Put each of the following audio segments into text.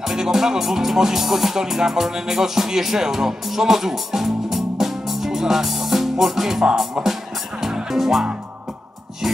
Avete comprato l'ultimo disco di Tony Tambaro nel negozio di 10 euro? Solo tu. Scusa un attimo, molti fam. One, two,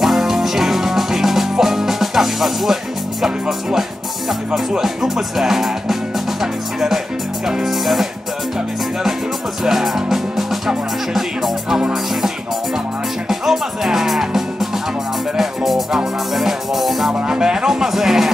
one, two, three, four. Capi fazzoletti, capi fazzoletti, capi fazzoletti, non mi serve. Capi sigarette, capi sigarette, capi sigarette, non mi serve. Capo un accendino, capo un accendino, capo un accendino, non mi serve. Capo un amberello, capo un amberello, capo un amberello, non mi.